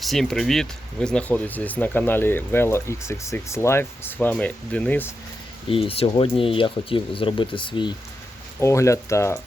Всім привіт! Ви знаходитесь на каналі Velo XXX Live. З вами Денис. І сьогодні я хотів зробити свій огляд та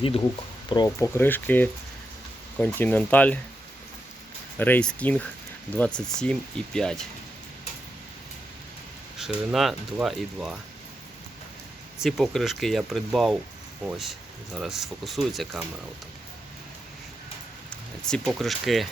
відгук про покришки Continental Race King 27,5. Ширина 2,2. Ці покришки я придбав. Ось, зараз сфокусується камера. Ці покришки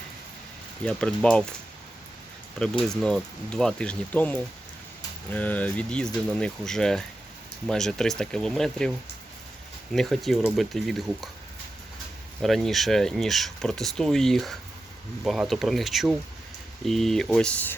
я придбав приблизно 2 тижні тому. Е, Від'їздив на них вже майже 300 кілометрів. Не хотів робити відгук раніше, ніж протестую їх. Багато про них чув. І ось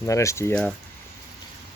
нарешті я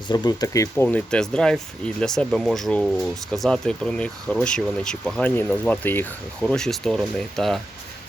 зробив такий повний тест-драйв і для себе можу сказати про них, хороші вони чи погані, назвати їх хороші сторони та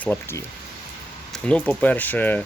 слабкі. Ну, по-перше,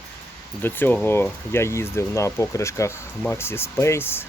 до цього я їздив на покришках Maxi Space.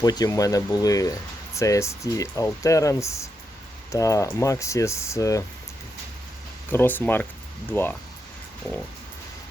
Потім в мене були CST Alterance та Maxis е, Crossmark 2. О.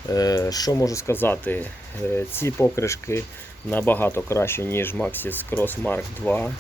Е, Що можу сказати? Е, Ці покришки набагато краще, ніж Maxis Crossmark 2.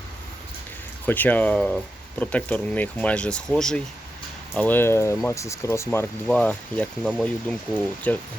Хоча протектор в них майже схожий. Але Maxis Cross Mark 2, як на мою думку,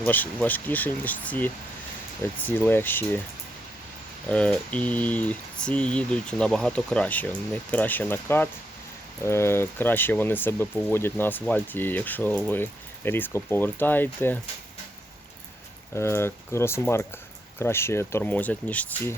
важ- важкіший, ніж ці, ці легші. Е, І ці їдуть набагато краще. У них краще накат, е, краще вони себе поводять на асфальті, якщо ви різко повертаєте. Е, Crossmark краще тормозять, ніж ці.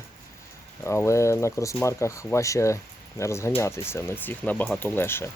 Але на кросмарках важче розганятися, на цих набагато легше.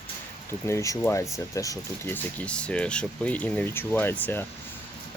Тут не відчувається те, що тут є якісь е, шипи і не відчувається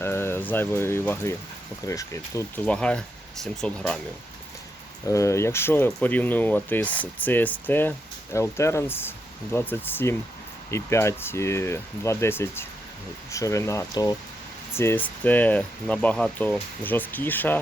е, зайвої ваги покришки. Тут вага 700 грамів. Е, якщо порівнювати з CST L-Terence 27,5 е, 210 ширина, то CST набагато жорсткіша,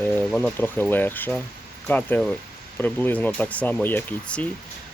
е, вона трохи легша. Кати приблизно так само, як і ці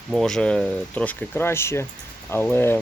може трошки краще, але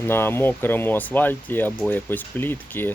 на мокрому асфальті або якось плітки,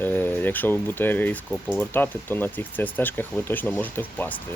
е, якщо ви будете різко повертати, то на цих стежках ви точно можете впасти.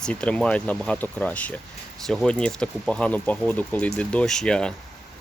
Ці тримають набагато краще. Сьогодні в таку погану погоду, коли йде дощ, я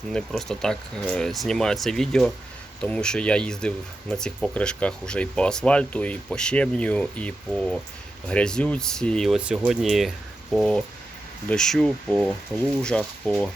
не просто так е, знімаю це відео, тому що я їздив на цих покришках вже і по асфальту, і по щебню, і по грязюці. І от сьогодні по дощу, по лужах, по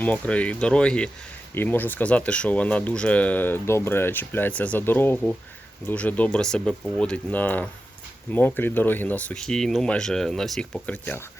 мокрій дорогі. І можу сказати, що вона дуже добре чіпляється за дорогу, дуже добре себе поводить на мокрій дорогі, на сухій, ну майже на всіх покриттях.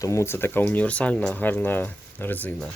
Тому це така універсальна, гарна резина.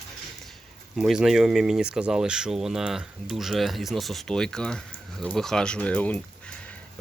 Мої знайомі мені сказали, що вона дуже ізносостойка, вихажує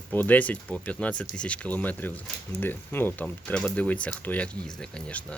по 10 по 15 тисяч кілометрів. Ну, там треба дивитися, хто як їздить, звісно.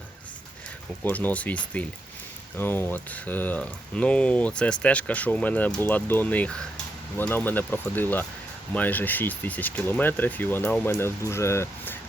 У кожного свій стиль. От. е, Ну, це стежка, що у мене була до них. Вона у мене проходила майже 6 тисяч кілометрів і вона у мене в дуже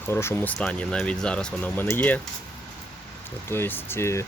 хорошому стані. Навіть зараз вона у мене є. Тобто, е,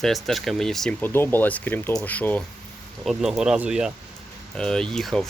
ця стежка мені всім подобалась, крім того, що одного разу я е, їхав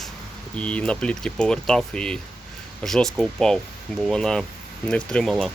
і на плітки повертав і жорстко впав, бо вона не втримала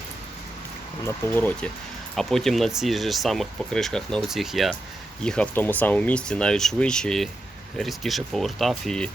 на повороті. А потім на цих же самих покришках на оцих я їхав в тому самому місці, навіть швидше, і різкіше повертав і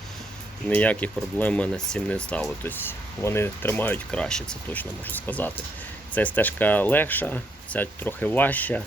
ніяких проблем мене з цим не стало. Тобто вони тримають краще, це точно можу сказати. Ця стежка легша, ця трохи важча,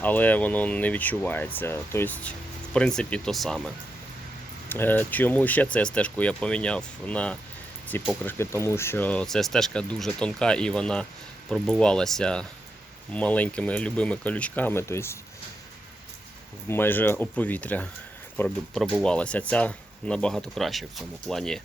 але воно не відчувається. Тобто, в принципі, то саме. Е, Чому ще цю стежку я поміняв на ці покришки? Тому що ця стежка дуже тонка і вона пробивалася маленькими любими колючками, тобто майже об повітря пробивалася. Ця набагато краще в цьому плані.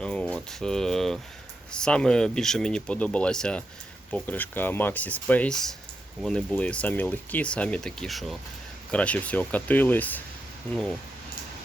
От. е, Саме більше мені подобалася покришка Maxi Space. Вони були самі легкі, самі такі, що краще всього катились. Ну,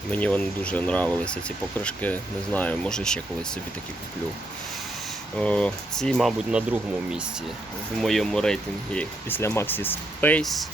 Мені вони дуже нравилися ці покришки. Не знаю, може ще колись собі такі куплю. О, ці, мабуть, на другому місці в моєму рейтингі після Maxi Space.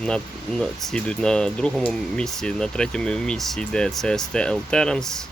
на, на, ці йдуть на другому місці, на третьому місці йде CST L-Terence.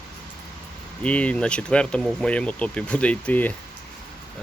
І на четвертому в моєму топі буде йти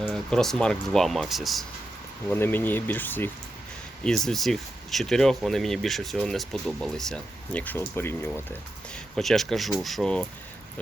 е, Crossmark 2 Maxis. Вони мені більш всіх із цих чотирьох вони мені більше всього не сподобалися, якщо порівнювати. Хоча я ж кажу, що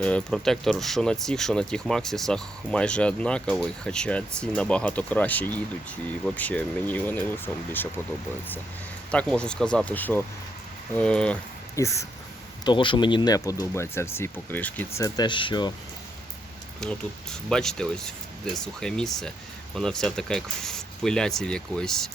е, протектор що на цих, що на тих Максісах майже однаковий, хоча ці набагато краще їдуть і взагалі мені вони в усьому більше подобаються. Так можу сказати, що е, із того, що мені не подобається в цій покришці, це те, що ну, тут, бачите, ось де сухе місце, вона вся така як в пиляці в якоїсь.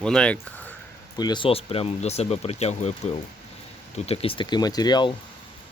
Вона як пилісос прям до себе притягує пил. Тут якийсь такий матеріал,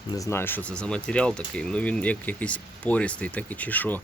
не знаю, що це за матеріал такий, ну він як якийсь пористий, такий чи що.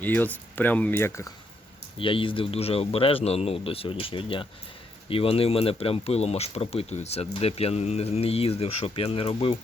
І от прям як я їздив дуже обережно ну, до сьогоднішнього дня. І вони в мене прям пилом аж пропитуються. Де б я не їздив, що б я не робив,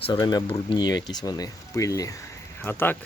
все время брудні якісь вони пильні. А так,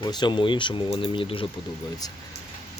у всьому іншому вони мені дуже подобаються.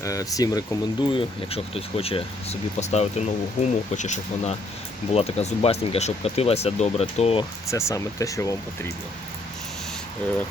Е, Всім рекомендую, якщо хтось хоче собі поставити нову гуму, хоче, щоб вона була така зубастенька, щоб катилася добре, то це саме те, що вам потрібно. Е,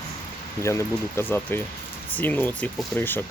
Я не буду казати ціну цих покришок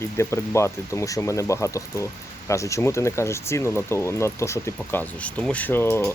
і де придбати, тому що мене багато хто каже, чому ти не кажеш ціну на то, на то, що ти показуєш. Тому що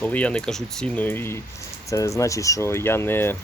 коли я не кажу ціну, і це значить, що я не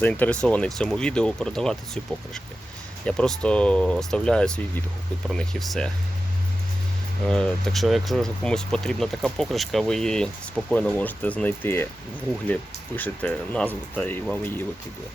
заінтересований в цьому відео продавати ці покришки. Я просто оставляю свій відгук про них і все. Е, Так що, якщо комусь потрібна така покришка, ви її спокійно можете знайти в гуглі, пишете назву та і вам її викидує.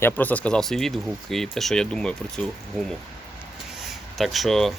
Я просто сказав свій відгук і те, що я думаю про цю гуму. Так що,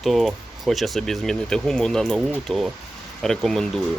хто хоче собі змінити гуму на нову, то рекомендую.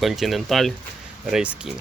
Continental Race King.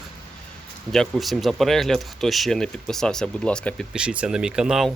Дякую всім за перегляд. Хто ще не підписався, будь ласка, підпишіться на мій канал,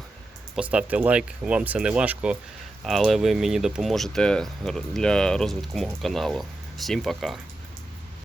поставте лайк. Вам це не важко, але ви мені допоможете для розвитку мого каналу. Всім пока.